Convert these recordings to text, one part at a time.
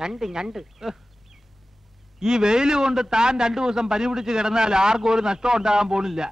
ഞണ്ട് ഞണ്ട്. ഈ വെയിൽ കൊണ്ട് താൻ രണ്ടു ദിവസം പനി പിടിച്ച് കിടന്നാൽ ആർക്കും ഒരു നഷ്ടം ഉണ്ടാകാൻ പോണില്ല.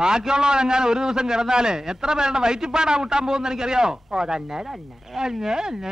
ബാക്കിയുള്ളവരെങ്ങാനും ഒരു ദിവസം കിടന്നാൽ എത്ര പേരുടെ വയറ്റിപ്പാടാ വിട്ടാൻ പോകുന്ന എനിക്കറിയാവോ?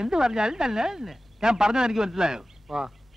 എന്ത് പറഞ്ഞാലും തന്നെ. ഞാൻ പറഞ്ഞത് എനിക്ക് മനസ്സിലായോ?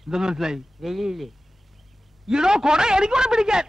എന്തെന്ന് മനസ്സിലായി? ഇടോ കൊട എനിക്കൂടെ പിടിക്കാൻ!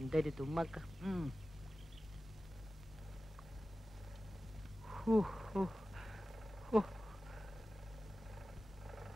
എന്തൊരു തുമ്മക്ക.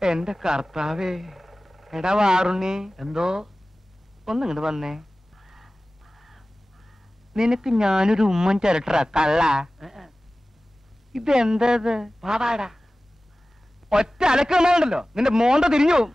എന്റെ കർത്താവേ എടാ വാറുണ്ണി. എന്തോ? ഒന്നിങ്ങോട്ട് വന്നേ. നിനക്ക് ഞാനൊരു ഉമ്മൻ ചിരട്ടറ കള്ള. ഇതെന്താ ഇത്? പാവാടാ. ഒറ്റ അലക്കുന്നുണ്ടല്ലോ നിന്റെ മോണ്ട തിരിഞ്ഞു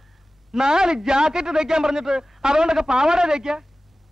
നാല് ജാക്കറ്റ് തയ്ക്കാൻ പറഞ്ഞിട്ട് അതുകൊണ്ടൊക്കെ പാവാട തയ്ക്ക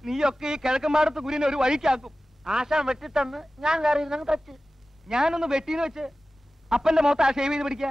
നീയൊക്കെ ഈ കിഴക്കമ്പാടത്ത് കുരിനെ ഒരു വഴിക്കാക്കും. ആശാൻ വെട്ടിത്തന്ന്. ഞാൻ കയറി തച്ച്. ഞാനൊന്ന് വെട്ടിന്ന് വെച്ച് അപ്പന്റെ മുഖത്ത് ആ ഷേവ് ചെയ്ത് പിടിക്ക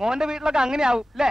മോന്റെ വീട്ടിലൊക്കെ അങ്ങനെയാവും അല്ലേ?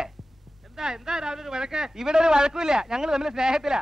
എന്താ എന്താ രാവിലെ ഒരു വഴക്ക്? ഇവിടെ ഒരു വഴക്കുമില്ല ഞങ്ങൾ തമ്മിൽ സ്നേഹത്തിലാ.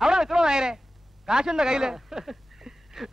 അവിടെ നിൽക്കണോ നായരെ? കാശുണ്ടോ കയ്യിൽ?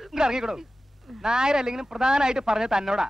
ഇങ്ങോട്ട് ഇറങ്ങിക്കടോ. നായരല്ലെങ്കിലും പ്രധാനമായിട്ട് പറഞ്ഞ തന്നോടാ.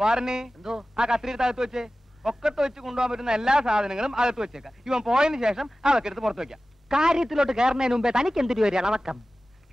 വാറിന് എന്തോ? ആ കത്തിരിയുടെ അകത്ത് വെച്ച് ഒക്കത്ത് വെച്ച് കൊണ്ടുപോകാൻ പറ്റുന്ന എല്ലാ സാധനങ്ങളും അകത്ത് വെച്ചേക്കാം. ഇവൻ പോയതിനു ശേഷം അതൊക്കെ എടുത്ത് പുറത്ത് വെക്കാം. കാര്യത്തിലോട്ട് കയറുന്നതിന് മുമ്പേ തനിക്ക് എന്തൊരു ഒരു ഇളവക്കം?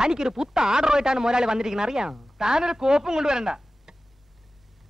തനിക്കൊരു പുത്ത ആർഡറുമായിട്ടാണ് മോരാളി വന്നിരിക്കുന്നത് അറിയാം? താനൊരു കോപ്പും കൊണ്ടുവരണ്ട.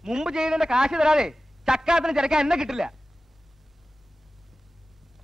മുമ്പ് ചെയ്തതിന്റെ കാശ് തരാതെ ചക്കാത്തിന് ചിരക്കാൻ എന്നെ കിട്ടില്ല.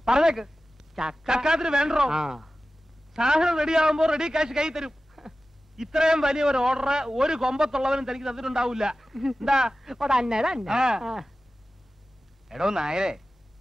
പറഞ്ഞേക്ക്. ചക്ക ചക്കാത്തിന് വേണ്ടോ ആ. സാധനം റെഡിയാവുമ്പോ റെഡി കാശ് കൈ തരും. ഇത്രയും വലിയ ഒരു ഓർഡർ ഒരു കൊമ്പത്തുള്ളവനും തനിക്ക് തന്നിട്ടുണ്ടാവില്ല. എന്താ. എടോ നായരെ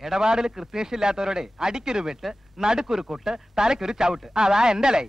ഇടപാടിൽ കൃത്യനിഷ്ഠില്ലാത്തവരോടെ അടിക്കൊരു വെട്ട് നടുക്കൊരു കൊട്ട് തലക്കൊരു ചവിട്ട്. അതാ എന്റെ ലൈ.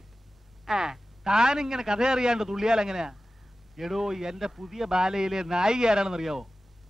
താനിങ്ങനെ കഥ അറിയാണ്ട് തുള്ളിയാൽ എങ്ങനെയാ? എടോ എന്റെ പുതിയ ബാലയിലെ നായിക ആരാണെന്ന് അറിയാവോ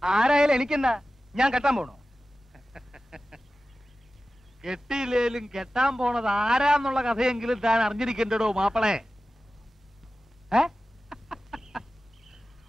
ആരായാലും എനിക്കെന്താ ഞാൻ കെട്ടാൻ പോണോ? കെട്ടിയില്ലേലും കെട്ടാൻ പോണത് ആരാന്നുള്ള കഥയെങ്കിലും താൻ അറിഞ്ഞിരിക്കണ്ടടോ മാപ്പളേ.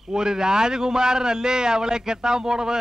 ഒരു രാജകുമാരനല്ലേ അവളെ കെട്ടാൻ പോണത്?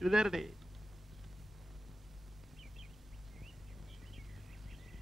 എഴുതേരടേ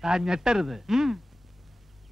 താൻ ഞെട്ടരുത്.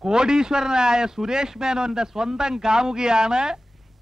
കോടീശ്വരനായ സുരേഷ് മേനോന്റെ സ്വന്തം കാമുകയാണ്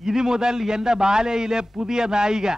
ഇനി മുതൽ എന്റെ ബാലയിലെ പുതിയ നായിക.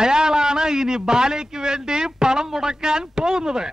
അയാളാണ് ഇനി ബാലയ്ക്ക് വേണ്ടി പണം മുടക്കാൻ പോകുന്നത്.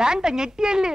വേണ്ട ഞെട്ടിയല്ലേ?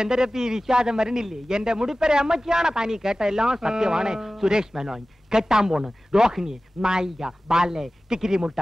എന്റെ രപ്പി വിശ്വാസം വരണില്ലേ? എന്റെ മുടിപ്പര അമ്മച്ചിയാണ് താനീ കേട്ട എല്ലാം സത്യമാണ് സുരേഷ് മേനോൻ. കെട്ടാൻ പോണ്. രോഹിണി നായിക ബാലെ ടിക്കിരി മുട്ട.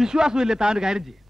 വിശ്വാസമില്ലേ താൻ ഒരു കാര്യം ചെയ്യും?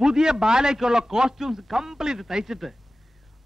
പുതിയ ബാലയ്ക്കുള്ള കോസ്റ്റ്യൂംസ് കംപ്ലീറ്റ് തയ്ച്ചിട്ട്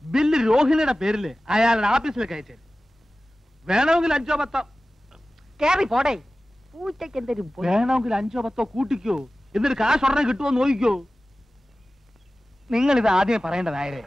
ബില്ല് രോഹിണിയുടെ പേരിൽ അയാളുടെ ഓഫീസിലേക്ക് അയച്ചു വേണമെങ്കിൽ അഞ്ചോ പത്തോ കേറി പോടേ. പൂച്ചയ്ക്ക് എന്തൊരു വേണമെങ്കിൽ അഞ്ചോ പത്തോ കൂട്ടിക്കോ. എന്നിട്ട് കാശ് ഉടനെ കിട്ടുമോ നോക്കിക്കോ. നിങ്ങൾ ഇത് ആദ്യമേ പറയേണ്ട നായരെ.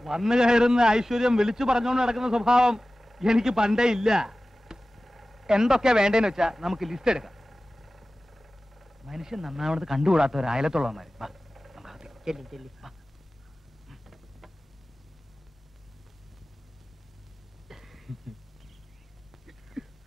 വന്നു കയറുന്ന ഐശ്വര്യം വിളിച്ചു പറഞ്ഞുകൊണ്ട് നടക്കുന്ന സ്വഭാവം എനിക്ക് പണ്ടേ ഇല്ല. എന്തൊക്കെയാ വേണ്ടേന്ന് വെച്ചാ നമുക്ക് ലിസ്റ്റ് എടുക്കാം. മനുഷ്യൻ നന്നാവണത് കണ്ടുകൂടാത്തവർ അയലത്തുള്ളവന്മാര് വാ,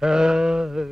നമുക്ക്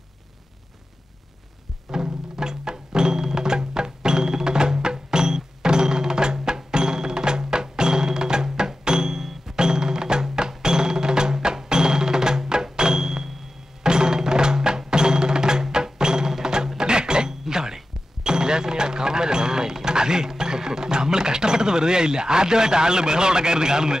ആയില്ല ആദ്യമായിട്ട് ആളിന് ബഹളം ഉടക്കായിരുന്നു കാണുന്നത്.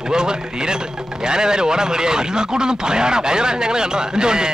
തീരട്ട്. ഞാനേതായാലും ഓടാൻ അരുണാക്കോട്ടൊന്നും പറയാടാ. ഞങ്ങൾ കണ്ടതാ. എന്തുകൊണ്ട്?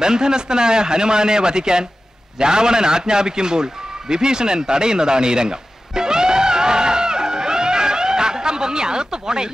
ബന്ധനസ്ഥനായ ഹനുമാനെ വധിക്കാൻ രാവണൻ ആജ്ഞാപിക്കുമ്പോൾ വിഭീഷണൻ തടയുന്നതാണ് ഈ രംഗം. പൊങ്ങി അകത്ത് പോടേ.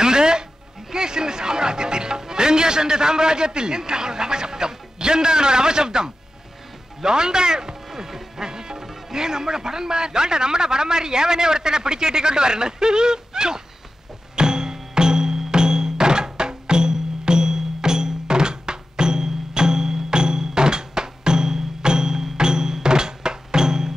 എന്ത് സാമ്രാജ്യത്തിൽ ലങ്കേശന്റെ സാമ്രാജ്യത്തിൽ എന്താണ് ഒരു അപശബ്ദം എന്താണ് ഒരു അപശബ്ദം ലോണ്ട ഏ നമ്മുടെ ഭടന്മാർ ലോണ്ട നമ്മുടെ പടന്മാര് ഏവനെ ഒരുത്തനെ പിടിച്ചിട്ടിക്കൊണ്ട് വരണം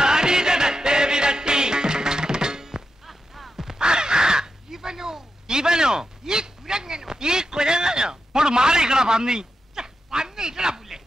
നാരീജനത്തെ വിരട്ടി. വിരട്ടി. ഈ കുരങ്ങനോ? ഈ ഇങ്ങോട്ട് പന്നി. പന്നി പുല്ലേ.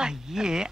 അയ്യേ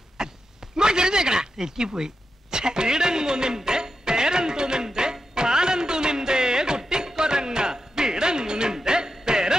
നിന്റെ പേരന്തു നിന്റെ പ്രാണന്തു നിന്റെ കുട്ടിക്കൊരങ്ങ. വീടങ്ങു നിന്റെ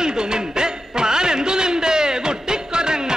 പേരെന്തു നിന്റെ? പ്ലാൻ എന്തു നിന്റെ? കുട്ടിക്കൊരങ്ങ.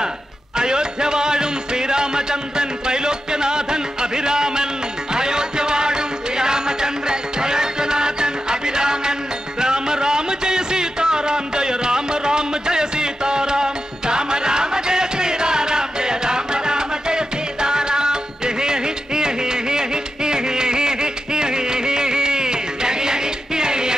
അയോധ്യ വാഴും ശ്രീരാമചന്ദ്രൻ ത്രൈലോക്യനാഥൻ അഭിരാമൻ.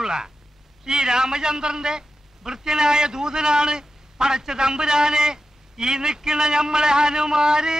അങ്ങനെയുള്ള ഈ രാമചന്ദ്രന്റെ വൃത്യനായ ദൂതനാണ് പടച്ച തമ്പുരാനെ. ഈ നിൽക്കുന്ന നമ്മളെ ഹനുമാര്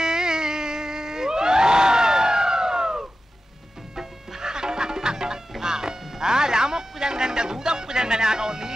ആ രാമപുരങ്കന്റെ ദൂതപുരങ്കനാണോ നീ?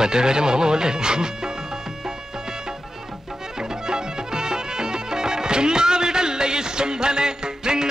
മറ്റേ കാര്യം മറന്നുപോലെ ചുമ്മാവിടല്ല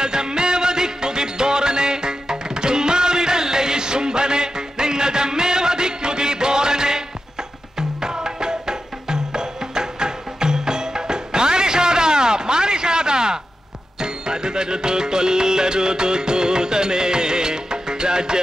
നിങ്ങൾ തമ്മേ വധിക്കുകി ബോറനെ ചുമ്മാവിടല്ല ഈ ശുംഭനെ. നിങ്ങൾ തമ്മേ വധിക്കുകി ബോറനെ മാനിഷാദ മാനിഷാദ. അരുതരുതു കൊല്ലരുതു ദൂതനെ. രാജ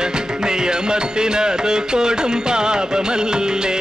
നിയമത്തിനത് കൊടും പാപമല്ലേ.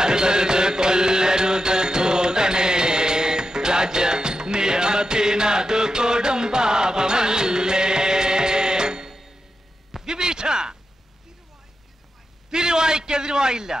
അരുതരുത് കൊല്ലരുത് ദൂതനെ. രാജ നിയമത്തിനത് കൊടും പാപമല്ലേ? വിഭീഷണ തിരുവായിക്കെതിരുവായില്ല.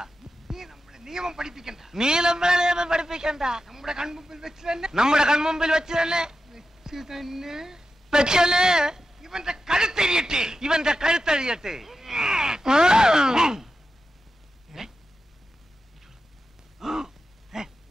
നിയമം പഠിപ്പിക്കണ്ട. നീ നമ്മളെ നിയമം പഠിപ്പിക്കണ്ട. നമ്മുടെ കൺമുമ്പിൽ വെച്ച് തന്നെ. നമ്മുടെ കൺമുമ്പിൽ വെച്ച് തന്നെ. വെച്ച് തന്നെ. വെച്ചല്ലേ ഇവന്റെ കഴുത്തെരിയട്ടെ. ഇവന്റെ കഴുത്തഴിയട്ടെ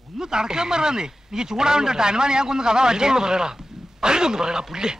ഒന്ന് തടക്കാൻ പറഞ്ഞേ നീ ചൂടാവണ്ട അനുമാനം ഞാൻ കൊന്ന് കഥ വായിച്ചേ. പറയടാ. അരുതൊന്ന് പറയണ പുല്ലേ.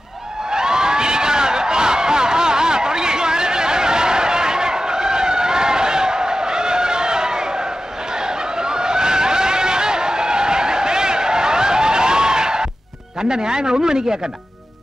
തന്റെ ന്യായങ്ങൾ ഒന്നും എനിക്ക് കേൾക്കണ്ട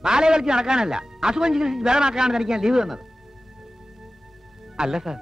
ബാലയെ കളിച്ച് നടക്കാനല്ല. അസുഖം ചികിത്സിച്ച് വേറെമാക്കാണ് തനിക്ക് ഞാൻ ലീവ് തന്നത്. അല്ല സാർ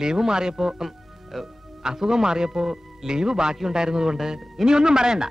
ലീവ് മാറിയപ്പോ അസുഖം മാറിയപ്പോ ലീവ് ബാക്കിയുണ്ടായിരുന്നതുകൊണ്ട് കൊണ്ട് ഇനി ഒന്നും പറയണ്ട.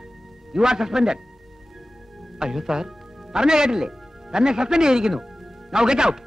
യു ആർ സസ്പെൻഡ് അയ്യോ സാർ. പറഞ്ഞു കേട്ടില്ലേ? തന്നെ സസ്പെൻഡ് ചെയ്തിരിക്കുന്നു. നൗ ഗെറ്റ് ഔട്ട്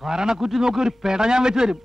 കരണക്കുറ്റി നോക്കി ഒരു പെട ഞാൻ വെച്ചു തരും.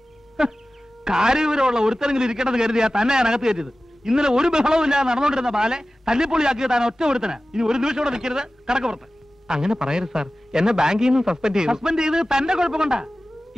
കാര്യവിവരമുള്ള ഒരുത്തരെങ്കിലും ഇരിക്കണത് കരുതിയാ തന്നെ ഞാൻ അകത്ത് കയറ്റിയത്. ഇന്നലെ ഒരു ബഹളവും ഇല്ലാതെ നടന്നുകൊണ്ടിരുന്ന ബാലെ തല്ലിപ്പൊളിയാക്കിയ താൻ ഒറ്റ ഒരുത്തന. ഇനി ഒരു നിമിഷം ഇവിടെ നിൽക്കരുത്. കടക്കപ്പുറത്ത് അങ്ങനെ പറയരുത് സാർ. എന്നെ ബാങ്കിൽ നിന്ന് സസ്പെൻഡ് ചെയ്തു. സസ്പെൻഡ് ചെയ്ത് തന്റെ കുഴപ്പം കൊണ്ടാ.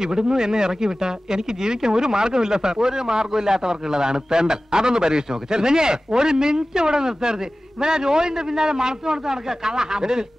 ഇവിടുന്ന് എന്നെ ഇറക്കി വിട്ട എനിക്ക് ജീവിക്കാൻ ഒരു മാർഗമില്ല സാർ. ഒരു മാർഗമില്ലാത്തവർക്കുള്ളതാണ് തെണ്ടൽ. അതൊന്ന് പരീക്ഷിച്ച് നോക്ക്. ഒരു മിനിറ്റ് ഇവിടെ നിർത്തരുത്. ഇവരാ രോഹിന്റെ പിന്നാലെ മണത്ത് മണത്ത് നടക്കുക.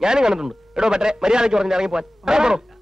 ഞാനും കണ്ടിട്ടുണ്ട്. എടോ പറ്റേ മര്യാദയ്ക്ക് പറഞ്ഞ് ഇറങ്ങി പോവാൻ.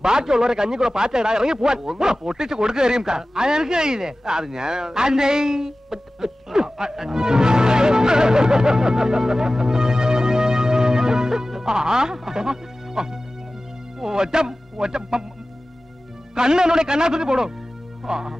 ബാക്കിയുള്ളവരെ കഞ്ഞി കഞ്ഞിക്കൂടെ പാറ്റയിടാ ഇറങ്ങി പോവാൻ. ഒന്ന് പൊട്ടിച്ച് കൊടുക്കുക അത് എനിക്ക് കഴിയില്ലേ? അത് ഞാൻ ഒറ്റ ഒറ്റ പോടോ. ആ,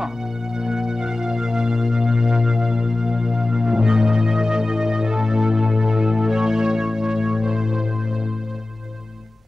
ആ.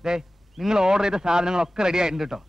ദേ, നിങ്ങൾ ഓർഡർ ചെയ്ത സാധനങ്ങളൊക്കെ റെഡി ആയിട്ടുണ്ട് കേട്ടോ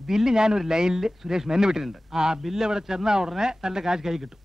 ബില്ല് ഞാൻ ഒരു ലൈനിൽ സുരേഷ് മെന്നു വിട്ടിട്ടുണ്ട്. ആ ബില്ല് ഇവിടെ ചെന്നാ ഉടനെ തന്റെ കാശ് കൈ കിട്ടും.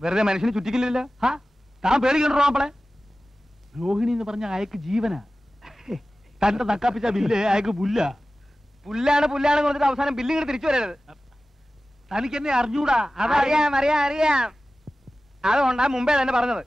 വെറുതെ മനുഷ്യന് ചുറ്റിക്കില്ലല്ലോ. ഹാ താൻ പേടിക്കണ്ടോ അപ്പളെ രോഹിണി എന്ന് പറഞ്ഞ അയക്ക് ജീവനാ. തന്റെ തക്കാപ്പിച്ച ബില്ല് അയക്ക് പുല്ല. പുല്ലാണ് പുല്ലാണ് കൊടുത്തിട്ട് അവസാനം ബില്ല് ഇങ്ങോട്ട് തിരിച്ചു വരരുത്. തനിക്ക് എന്നെ അറിഞ്ഞൂടാ അതറിയാം അറിയാം അറിയാം അതുകൊണ്ടാ മുമ്പേ തന്നെ പറഞ്ഞത്.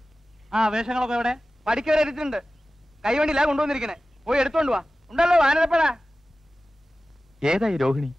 ആ വേഷങ്ങളൊക്കെ എവിടെ? പഠിക്കവരെ എടുത്തിട്ടുണ്ട്. കൈവണ്ടിയില്ല കൊണ്ടുവന്നിരിക്കണേ. പോയി എടുത്തോണ്ട് വാ. ഉണ്ടല്ലോ ആനന്ദപ്പെടാ ഏതായി രോഹിണി?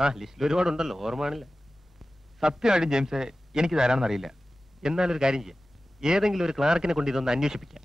ആ ലിസ്റ്റിൽ ഒരുപാടുണ്ടല്ലോ ഓർമ്മയാണില്ല സത്യമായിട്ടും ജെയിംസ് എനിക്ക് തരാമെന്ന് അറിയില്ല. എന്നാലൊരു കാര്യം ചെയ്യാം. ഏതെങ്കിലും ഒരു ക്ലാർക്കിനെ കൊണ്ട് ഇതൊന്ന് അന്വേഷിപ്പിക്കാം.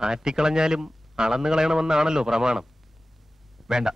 ആറ്റിക്കളഞ്ഞാലും അളന്നു കളയണമെന്നാണല്ലോ പ്രമാണം. വേണ്ട.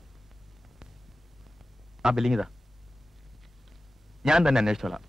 ആ ബില്ലിംഗ് ഇതാ. ഞാൻ തന്നെ അന്വേഷിച്ചോളാം.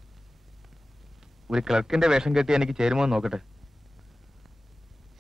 ഒരു ക്ലർക്കിന്റെ വേഷം കെട്ടി എനിക്ക് ചേരുമോ നോക്കട്ടെ.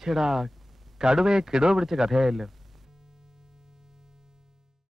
ചേടാ കടുവയെ കിടവ് പിടിച്ച കഥയായല്ലോ.